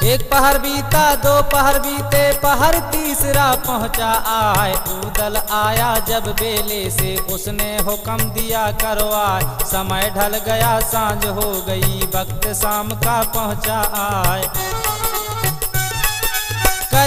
एक पहर बीता, दो पहर बीते, पहर तीसरा पहुँचा आए। उदल आया जब बेले से, उसने हुक्म दिया करवाए। समय ढल गया, साँझ हो गई, वक्त शाम का पहुँचा आए।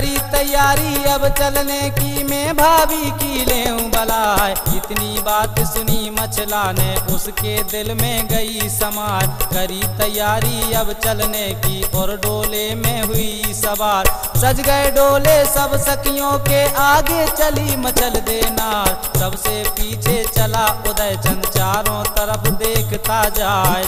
करी तैयारी, अब चलने की मैं भाभी की ले बलाए इतनी बात सुनी मछला ने उसके दिल में गई समार करी तैयारी, अब चलने की, और डोले में हुई सवार। सज गए डोले, सब सखियों के आगे चली मचल देना सबसे पीछे चला उदय चंद, चारों तरफ़ देखता जाए,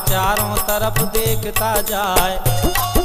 चारों तरफ़ देखता जाए।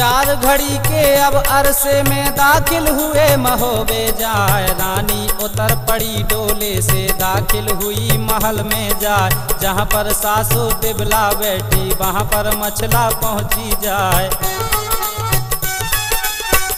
चार घड़ी के अब अरसे में दाखिल हुए महोबे जाए रानी उतर पड़ी डोले से दाखिल हुई महल में जाए जहाँ पर सासू बिबला बैठी, वहाँ पर मछला पहुँची जाए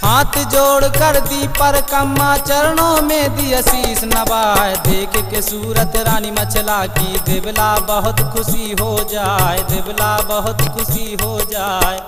हाथ जोड़ कर दी पर कम्मा चरणों में दी शीस नवाए देख के सूरत रानी मछला की दिबला बहुत खुशी हो जाए दिबला बहुत खुशी हो जाए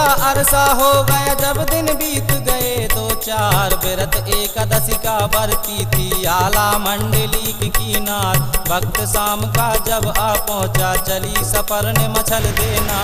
का अरसा हो गया जब दिन बीत गए दो चार व्रत एकादशी का बरती थी। आला मंडली की किनार, भक्त शाम का जब आ पहुँचा, चली सपर ने मछल देना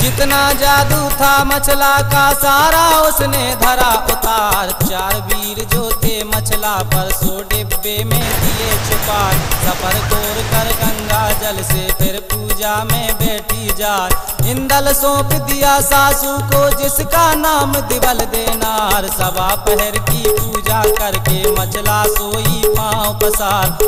जितना जादू था मछला का, सारा उसने धरा उतार। चार वीर जो थे मछला पर, सो डिब्बे में दिए छुपा सफ़र तोड़ कर गंगा जल से फिर पूजा में बैठी जाए। इंदल सौंप दिया सासू को, जिसका नाम दिवल देनार। सवा पहर की पूजा करके मछला सोई पाँव पसार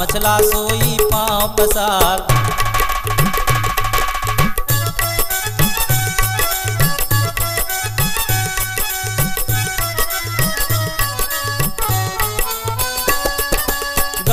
मछला सोई पाँव पसार।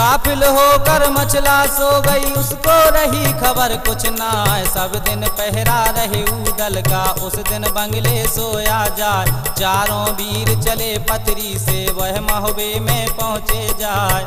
गाफिल होकर मछला सो गई। उसको रही खबर कुछ ना। सब दिन पहरा रहे उदल का। उस दिन बंगले सोया जाए। चारों वीर चले पतरी से। वह महुबे में पहुँचे जाए।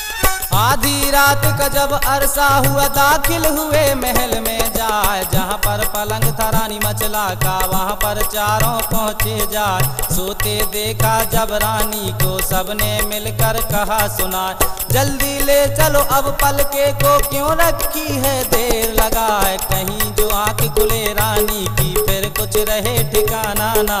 आधी रात का जब अरसा हुआ, दाखिल हुए महल में जाए जहाँ पर पलंग था रानी मचला का, वहाँ पर चारों पहुँचे जाए। सोते देखा जब रानी को सबने मिलकर कहा सुना जल्दी ले चलो, अब पलके को क्यों रखी है देर? लगाए, कहीं जो आँख खुले रानी की, फिर कुछ रहे ठिकाना ना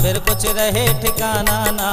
फिर कुछ रहे ठिकाना ना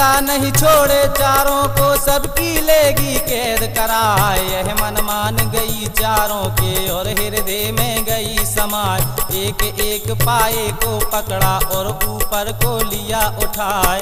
ज़िंदा नहीं छोड़े, चारों को सबकी लेगी कैद कराए। यह मन मान गई चारों के और हृदय में गई समाज। एक एक पाए को पकड़ा और ऊपर को लिया उठाए।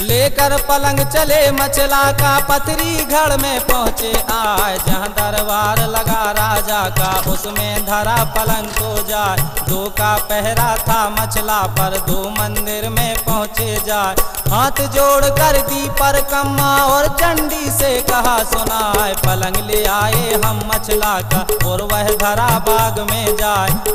लेकर पलंग चले मचला का पथरी घर में पहुँचे आए जहाँ दरबार लगा राजा का, उसमें धरा पलंग को जाए। दो का पहरा था मचला पर, दो मंदिर में पहुँचे जाए। हाथ जोड़ कर दी पर कम्मा और चंडी से कहा सुनाए। पलंग ले आए हम मछला का, और वह धरा बाग में जाए,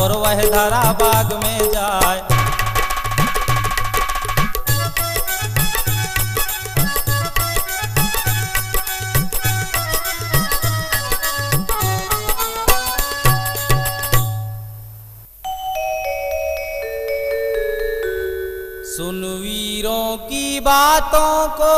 और वह धरा बाग में जाए। बातों को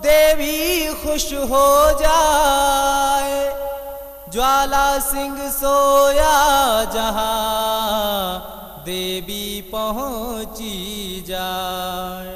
देवी खुश हो जाए। ज्वाला सिंह सोया जहाँ देवी पहुँची जाए।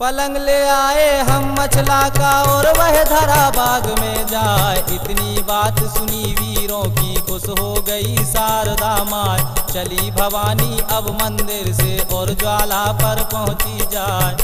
पलंग ले आए हम मछला का और वह धरा बाग में जाए। इतनी बात सुनी वीरों की खुश हो गई शारदा माय चली भवानी अब मंदिर से और ज्वाला पर पहुँची जाए।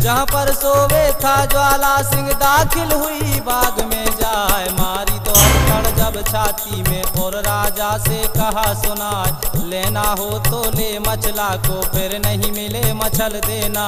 जहाँ पर सोवे था ज्वाला सिंह दाखिल हुई बाग में जाए। मारी तो जब छाती में और राजा से कहा, सुना, लेना हो तो ले मछला को फिर नहीं मिले मछल देना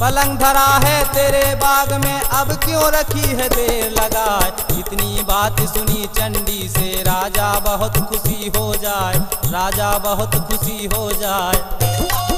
पलंग धरा है तेरे बाग में, अब क्यों रखी है देर लगाए? इतनी बात सुनी चंडी से, राजा बहुत खुशी हो जाए, राजा बहुत खुशी हो जाए।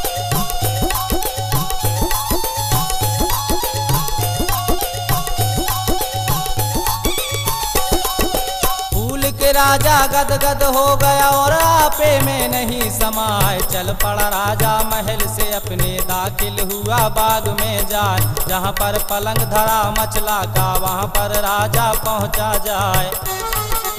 राजा गदगद गद हो गया और आपे में नहीं समाए चल पड़ा राजा महल से अपने दाखिल हुआ बाग में जाए जहाँ पर पलंग धरा मचला का, वहाँ पर राजा पहुँचा जाए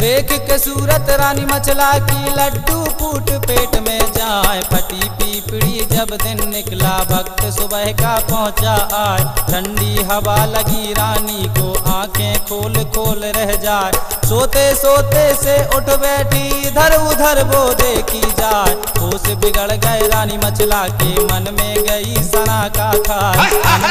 देख के सूरत रानी मचला की लड्डू फूट पेट में जाए। फटी पीपड़ी जब दिन निकला, भक्त सुबह का पहुँचा आए। ठंडी हवा लगी रानी को, आँखें खोल खोल रह जाए। सोते सोते से उठ बैठी, इधर उधर वो देखी जाए। होश बिगड़ गए रानी मचला के, मन में गई सना का मन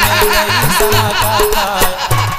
में गई सना का खाए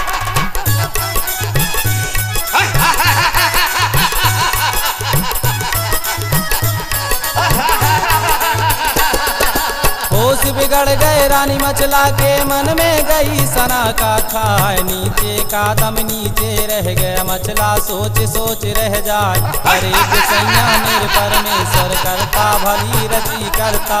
रानी मचला के मन में गई सना का खाए। नीचे का दम नीचे रह गया, मचला सोच सोच रह जाए। मेरे परमेश्वर करता भली रची करता।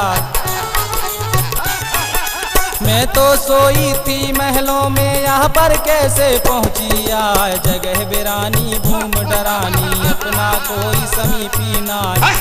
मैं तो सोई थी महलों में यहाँ पर कैसे पहुँची? आए जगह बिरानी भूम डरानी अपना कोई समीपी ना है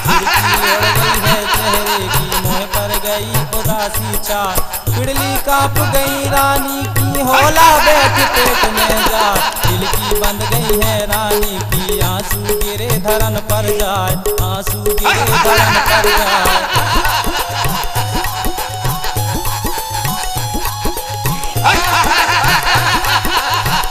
चेहरे की मुँह पर गई उदासी चार पिड़ली काँप गई रानी की होला बैठ पेट में जा दिल की बंद गई है रानी की आँसू गिरे धरन पर जाए आँसू गिरे धरन पर जाए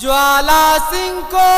ज्वाला सिंह को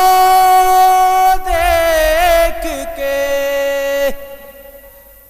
देख के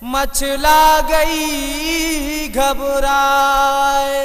मछला गई घबराए।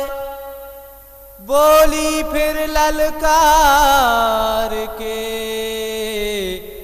बोली फिर ललकार के,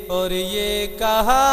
और ये कहा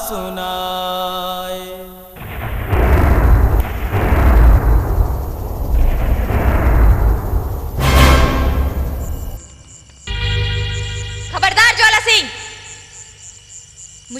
सुनाए।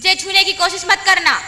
मुझे छूने की कोशिश मत करना।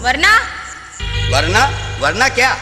वरना? वरना? वरना क्या?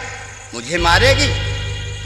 मुझे मारेगी,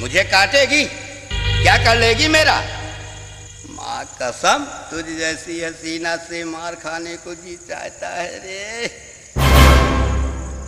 मुझे काटेगी, क्या कर लेगी मेरा? माँ कसम, तुझ जैसी हसीना से मार खाने को जी चाहता है रे।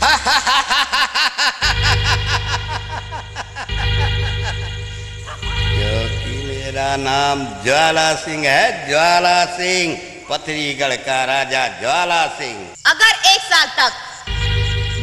क्योंकि मेरा नाम ज्वाला सिंह है, ज्वाला सिंह। पथरीगढ़ का राजा ज्वाला सिंह अगर एक साल तक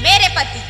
मेरे पति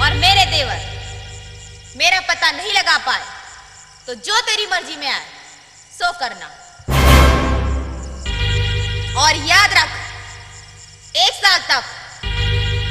और मेरे देवर मेरा पता नहीं लगा पाए तो जो तेरी मर्ज़ी में आए सो करना। और याद रख एक साल तक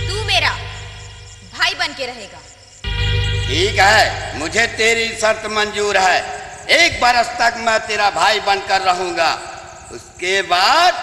तू मेरा भाई बन के रहेगा। ठीक है मुझे तेरी शर्त मंजूर है। एक बरस तक मैं तेरा भाई बनकर रहूँगा। उसके बाद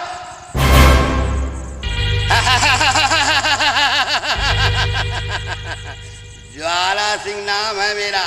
ज्वाला सिंह नाम है मेरा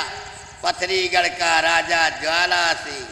पथरीगढ़ का राजा ज्वाला सिंह।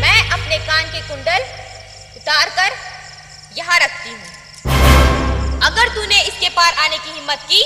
मैं अपने कान के कुंडल उतार कर यहाँ रखती हूँ। अगर तूने इसके पार आने की हिम्मत की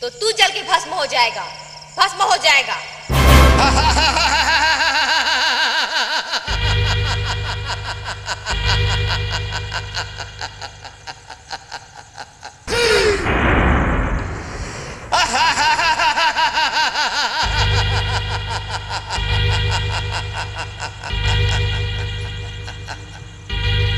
तो तू जल के भस्म हो जाएगा भस्म हो जाएगा।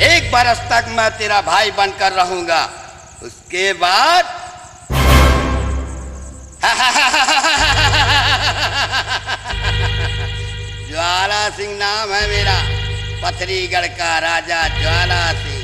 एक बरस तक मैं तेरा भाई बनकर रहूँगा। उसके बाद ज्वाला सिंह नाम है मेरा। पथरीगढ़ का राजा ज्वाला सिंह।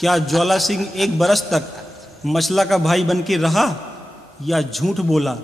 क्या ज्वाला सिंह एक बरस तक मछला का भाई बन के रहा या झूठ बोला?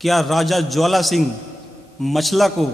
क्या राजा ज्वाला सिंह मछला को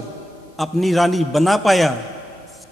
अपनी रानी बना पाया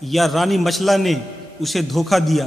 या रानी मछला ने उसे धोखा दिया?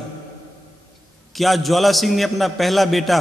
क्या ज्वाला सिंह ने अपना पहला बेटा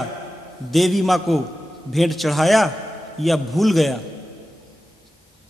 देवी माँ को भेंट चढ़ाया या भूल गया?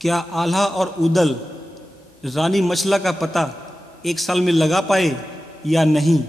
क्या आल्हा और उदल रानी मछला का पता एक साल में लगा पाए या नहीं?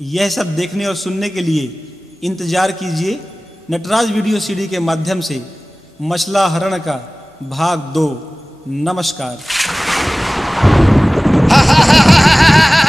यह सब देखने और सुनने के लिए इंतज़ार कीजिए। नटराज वीडियो सीडी के माध्यम से मछला हरण का भाग दो। नमस्कार।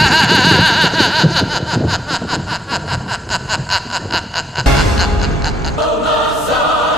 Nossa!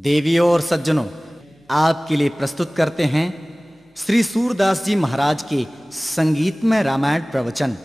देवियों और सज्जनों, आपके लिए प्रस्तुत करते हैं श्री सूरदास जी महाराज के संगीतमय रामायण प्रवचन।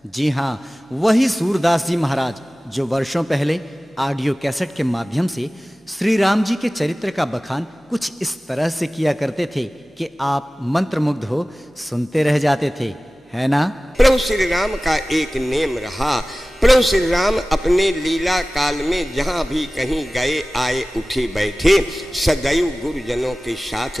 जी हाँ वही सूरदास जी महाराज जो वर्षों पहले ऑडियो कैसेट के माध्यम से श्री राम जी के चरित्र का बखान कुछ इस तरह से किया करते थे कि आप मंत्रमुग्ध हो, सुनते रह जाते थे। है ना? प्रभु श्री राम का एक नेम रहा प्रभु श्री राम अपने लीला काल में जहाँ भी कहीं गए, आए, उठे, बैठे, सदैव गुरुजनों के साथ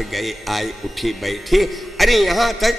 गए, आए, उठे, बैठे। अरे यहाँ तक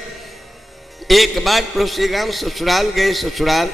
एक बार प्रभु श्री राम ससुराल गए, ससुराल।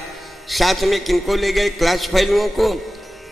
साथ में किनको ले गए? क्लास फैलुओं को,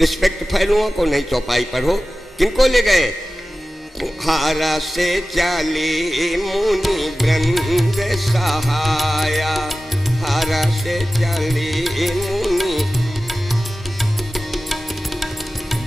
रिस्पेक्ट फैलुओं को, नहीं चौपाई पढ़ो किनको ले गए? हारा से चाले, मुनि वृंद सहाया। हारा से चाले, मुनि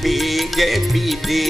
बीगे बीदे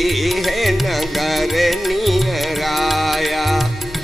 है नगर नियराया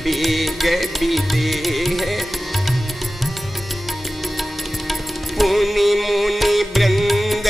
बीगे बीदे है। मुनि मुनि वृंद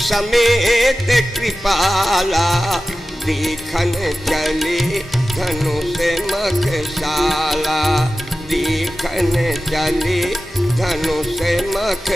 समेत कृपाला देखन चले धनुष मखशाला। देखन चले धनुष मख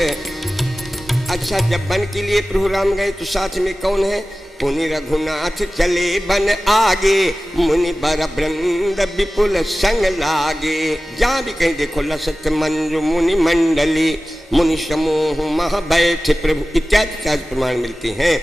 अच्छा जब बन के लिए प्रभु राम गए तो साथ में कौन है? पुनि रघुनाथ चले बन आगे, मुनि बर वृंद विपुल संग लागे। जहाँ भी कहीं देखो, लसत मंजु मुनि मंडली, मुनि समूह मह बैठ प्रभु, इत्यादि इत्यादि प्रमाण मिलते हैं।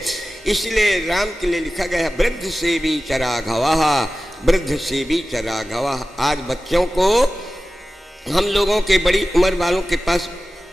इसलिए राम के लिए लिखा गया है, वृद्ध से भी चरा गवाह वृद्ध से भी चरा गवाह आज बच्चों को, हम लोगों के बड़ी उम्र वालों के पास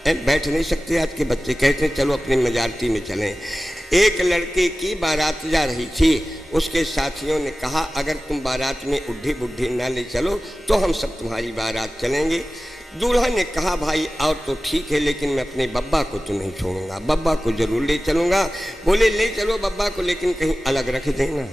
बैठ नहीं सकते आज के बच्चे। कहते चलो अपनी मेजॉरिटी में चलें। एक लड़के की बारात जा रही थी। उसके साथियों ने कहा, अगर तुम बारात में उड्ढी बुढ़ी ना ले चलो तो हम सब तुम्हारी बारात चलेंगे। दूल्हा ने कहा, भाई, और तो ठीक है, लेकिन मैं अपने बब्बा को तो नहीं छोड़ूँगा। बब्बा को ज़रूर ले चलूँगा। बोले, ले चलो बब्बा को, लेकिन कहीं अलग रख देना।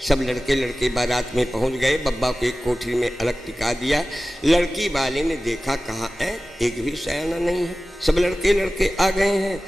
सब लड़के लड़के बारात में पहुँच गए, बब्बा को एक कोठरी में अलग टिका दिया। लड़की वाले ने देखा, कहा है एक भी सयाना नहीं है, सब लड़के लड़के आ गए हैं।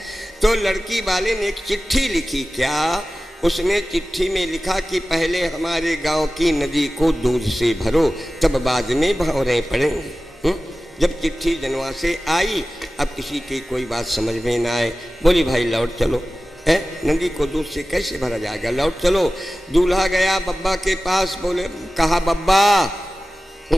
तो लड़की वाले ने एक चिट्ठी लिखी, क्या? उसने चिट्ठी में लिखा कि पहले हमारे गाँव की नदी को दूध से भरो, तब बाद में भंवरें पड़ेंगे? जब चिट्ठी जनवा से आई, अब किसी की कोई बात समझ में ना आए। बोली, भाई, लौट चलो। है? नदी को दूध से कैसे भरा जाएगा? लौट चलो। दूल्हा गया बब्बा के पास, बोले, कहा बब्बा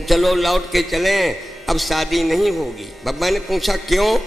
चलो लौट के चलें। अब शादी नहीं होगी। बब्बा ने पूछा, क्यों?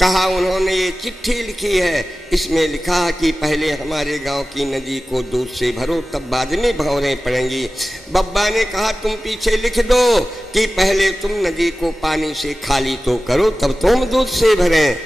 कहा, उन्होंने ये चिट्ठी लिखी है। इसमें लिखा कि पहले हमारे गाँव की नदी को दूध से भरो, तब बाद में भंवरें पड़ेंगी। बब्बा ने कहा, तुम पीछे लिख दो कि पहले तुम नदी को पानी से खाली तो करो, तब तुम दूध से भरें।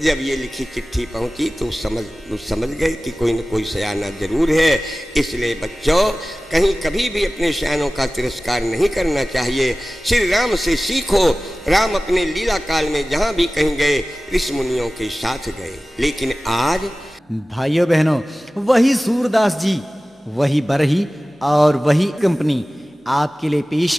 जब ये लिखी चिट्ठी पहुँची तो समझ समझ गए कि कोई न कोई सयाना ज़रूर है। इसलिए बच्चों, कहीं कभी भी अपने सयानों का तिरस्कार नहीं करना चाहिए। श्री राम से सीखो। राम अपने लीला काल में जहाँ भी कहीं गए, ऋषि मुनियों के साथ गए। लेकिन आज भाइयों बहनों, वही सूरदास जी, वही बरही और वही कंपनी आपके लिए पेश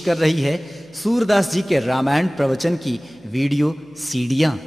कर रही है सूरदास जी के रामायण प्रवचन की वीडियो सीडियाँ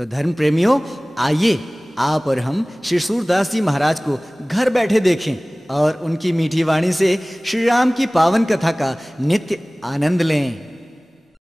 तो धर्म प्रेमियों आइए आप और हम श्री सूरदास जी महाराज को घर बैठे देखें और उनकी मीठी वाणी से श्री राम की पावन कथा का नित्य आनंद लें।